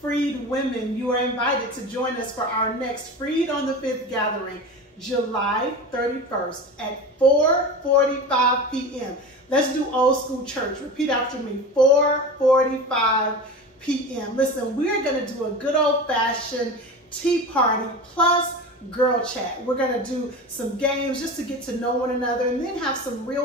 freed women, you are invited to join us for our next Freed on the 5th gathering, July 31st at 4.45 p.m. Let's do old school church. Repeat after me, 4.45 p.m. Listen, we're going to do a good old fashioned tea party plus girl chat. We're going to do some games just to get to know one another and then have some real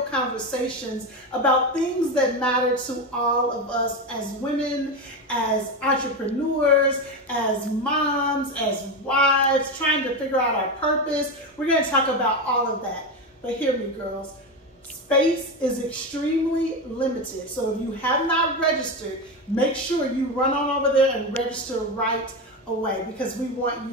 conversations about things that matter to all of us as women, as entrepreneurs, as moms, as wives, trying to figure out our purpose. We're going to talk about all of that. But hear me, girls. Space is extremely limited. So if you have not registered, make sure you run on over there and register right away because we want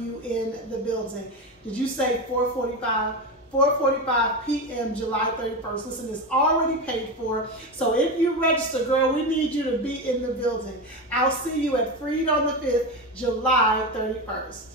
you in the building. Did you say 445? 4.45 p.m. July 31st. Listen, it's already paid for. So if you register, girl, we need you to be in the building. I'll see you at Freed on the 5th, July 31st.